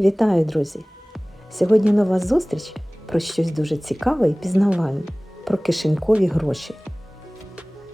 Вітаю, друзі! Сьогодні нова зустріч про щось дуже цікаве і пізнавальне про кишенькові гроші.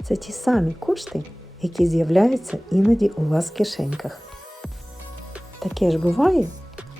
Це ті самі кошти, які з'являються іноді у вас в кишеньках. Таке ж буває,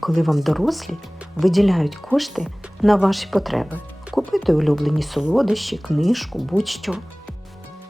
коли вам дорослі виділяють кошти на ваші потреби. Купити улюблені солодощі, книжку, будь-що.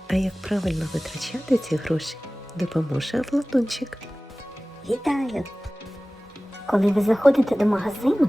А як правильно витрачати ці гроші, допоможе Платунчик. Вітаю! Коли ви заходите до магазину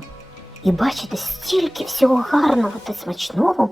і бачите стільки всього гарного та смачного,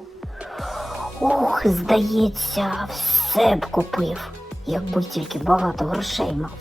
ох, здається, все б купив, якби тільки багато грошей мав.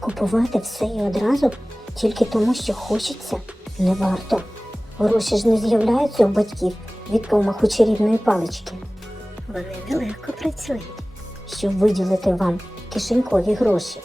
Купувати все і одразу тільки тому, що хочеться, не варто. Гроші ж не з'являються у батьків від помаху чарівної палички. Вони нелегко працюють, щоб виділити вам кишенькові гроші.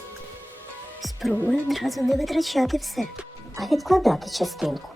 Спробуй одразу не витрачати все, а відкладати частинку.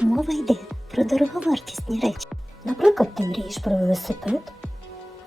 Мова йде про дороговартісні речі. Наприклад, ти мрієш про велосипед,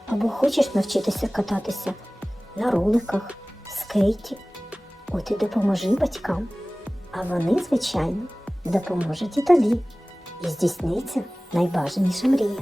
або хочеш навчитися кататися на роликах, скейті. От і допоможи батькам. А вони, звичайно, допоможуть і тобі. І здійсниться найбажаніша мрія.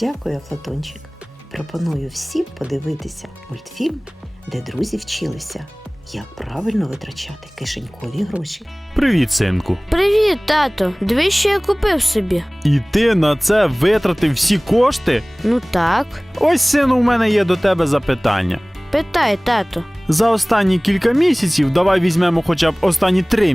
Дякую, Платончик. Пропоную всім подивитися мультфільм, де друзі вчилися, як правильно витрачати кишенькові гроші. Привіт, синку. Привіт, тато. Дивись, що я купив собі. І ти на це витратив всі кошти? Ну так. Ось, сину, у мене є до тебе запитання. Питай, тато. За останні кілька місяців, давай візьмемо хоча б останні три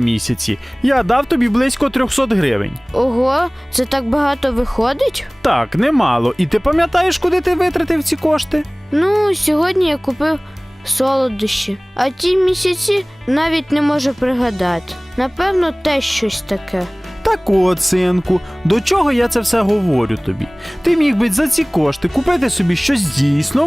місяці. Я дав тобі близько 300 гривень. Ого, це так багато виходить? Так, немало. І ти пам'ятаєш, куди ти витратив ці кошти? Ну, сьогодні я купив солодощі, а ті місяці навіть не можу пригадати. Напевно, те щось таке. Так от, синку, до чого я це все говорю тобі? Ти міг би за ці кошти купити собі щось дійсно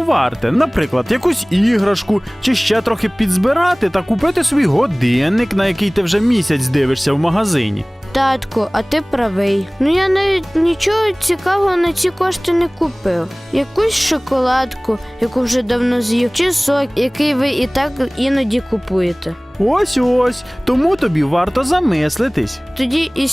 варте, наприклад, якусь іграшку, чи ще трохи підзбирати та купити собі годинник, на який ти вже місяць дивишся в магазині. Татку, а ти правий. Ну я навіть нічого цікавого на ці кошти не купив. Якусь шоколадку, яку вже давно з'їв, чи сок, який ви і так іноді купуєте. Ось ось, тому тобі варто замислитись. Тоді із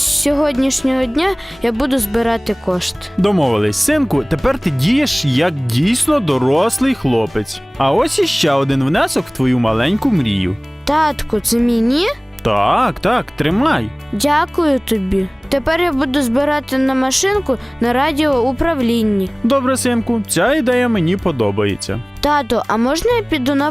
сьогоднішнього дня я буду збирати кошти. Домовились, синку, тепер ти дієш як дійсно дорослий хлопець. А ось іще один внесок в твою маленьку мрію. Татку, це мені? Так, так, тримай. Дякую тобі. Тепер я буду збирати на машинку на радіоуправлінні. Добре, синку, ця ідея мені подобається. Тато, а можна я піду на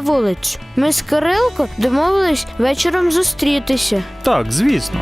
вулицю? Ми з Кирилко домовились вечором зустрітися. Так, звісно.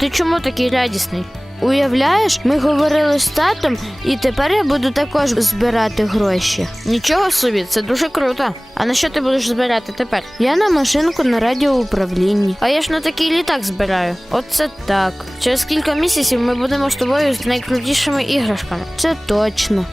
Ти чому такий радісний? Уявляєш, ми говорили з татом, і тепер я буду також збирати гроші. Нічого собі, це дуже круто. А на що ти будеш збирати тепер? Я на машинку на радіоуправлінні. А я ж на такий літак збираю. Оце так. Через кілька місяців ми будемо з тобою з найкрутішими іграшками. Це точно.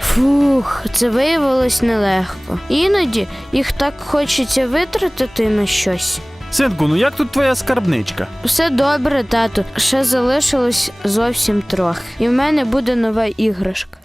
Фух, це виявилось нелегко. Іноді їх так хочеться витратити на щось. Синку, ну як тут твоя скарбничка? Все добре, тату. Ще залишилось зовсім трохи. І в мене буде нова іграшка.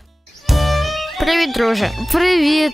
Привіт, друже. Привіт.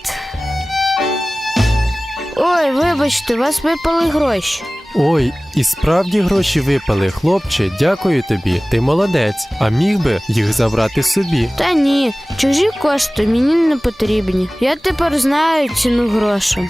Ой, вибачте, у вас випали гроші. Ой, і справді гроші випали, хлопче, дякую тобі. Ти молодець, а міг би їх забрати собі. Та ні, чужі кошти мені не потрібні. Я тепер знаю ціну грошей.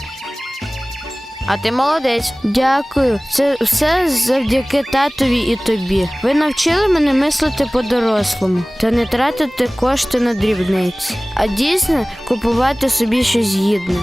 А ти молодець. Дякую. Це все завдяки татові і тобі. Ви навчили мене мислити по-дорослому та не тратити кошти на дрібниці, а дійсно купувати собі щось гідне.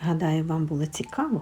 Гадаю, вам було цікаво,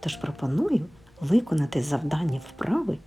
тож пропоную виконати завдання вправи,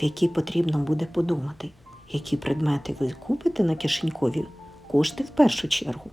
в які потрібно буде подумати, які предмети ви купите на кишенькові кошти в першу чергу,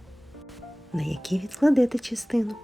на які відкладете частину,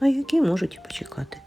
а які можуть і почекати.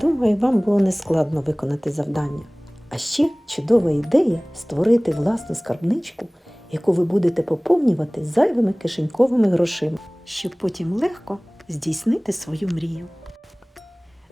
Думаю, вам було нескладно виконати завдання. А ще чудова ідея створити власну скарбничку, яку ви будете поповнювати зайвими кишеньковими грошима, щоб потім легко здійснити свою мрію.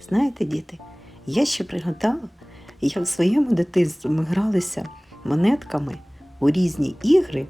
Знаєте, діти, я ще пригадала, як в своєму дитинстві ми гралися монетками у різні ігри,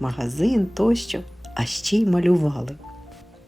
магазин тощо, а ще й малювали.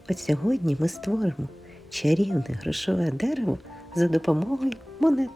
От сьогодні ми створимо чарівне грошове дерево за допомогою монет.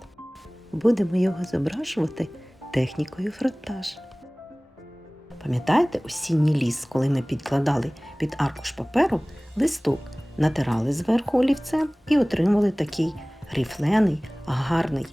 Будемо його зображувати технікою фронтаж. Пам'ятаєте осінній ліс, коли ми підкладали під аркуш паперу листок, натирали зверху олівцем і отримали такий рифлений, гарний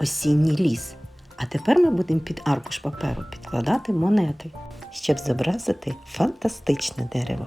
осінній ліс. А тепер ми будемо під аркуш паперу підкладати монети, щоб зобразити фантастичне дерево.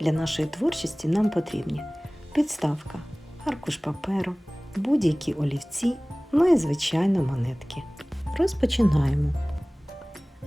Для нашої творчості нам потрібні підставка, аркуш паперу, будь-які олівці, ну і звичайно монетки. Розпочинаємо.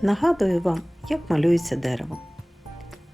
Нагадую вам, як малюється дерево.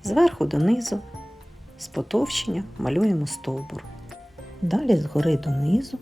Зверху донизу, з потовщення малюємо стовбур. Далі згори донизу,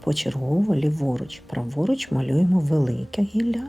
почергово ліворуч, праворуч малюємо велике гілля,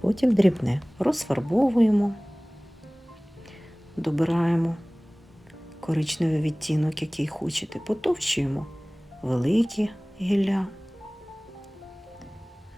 потім дрібне. Розфарбовуємо, добираємо коричневий відтінок, який хочете, потовщуємо великі гілля.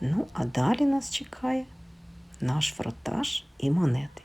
Ну, а далі нас чекає наш фротаж і монети.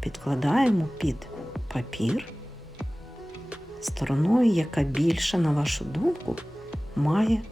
Підкладаємо під папір стороною, яка більше, на вашу думку, має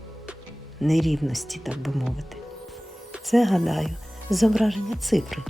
нерівності, так би мовити. Це, гадаю, зображення цифри.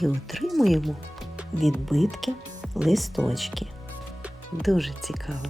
І отримуємо відбитки листочки. Дуже цікаво.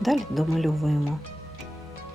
Далі домальовуємо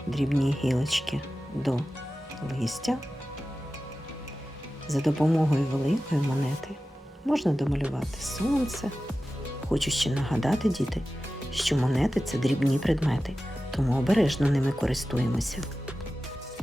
дрібні гілочки до листя. За допомогою великої монети можна домалювати сонце. Хочу ще нагадати, діти, що монети це дрібні предмети, тому обережно ними користуємося.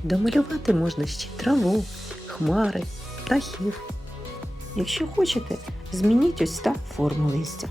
Домалювати можна ще траву, хмари, птахів. Якщо хочете, змініть ось так форму листя.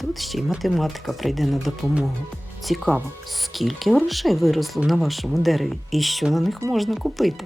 Тут ще й математика прийде на допомогу. Цікаво, скільки грошей виросло на вашому дереві і що на них можна купити.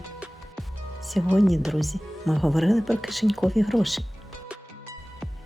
Сьогодні, друзі, ми говорили про кишенькові гроші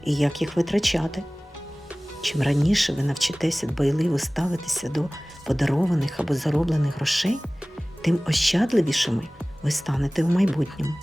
і як їх витрачати. Чим раніше ви навчитеся дбайливо ставитися до подарованих або зароблених грошей, тим ощадливішими ви станете в майбутньому.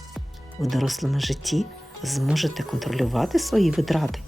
У дорослому житті зможете контролювати свої витрати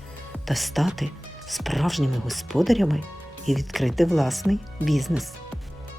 та стати справжніми господарями і відкрити власний бізнес.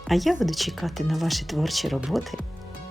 А я буду чекати на ваші творчі роботи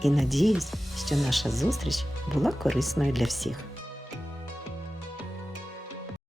і надіюсь, що наша зустріч була корисною для всіх.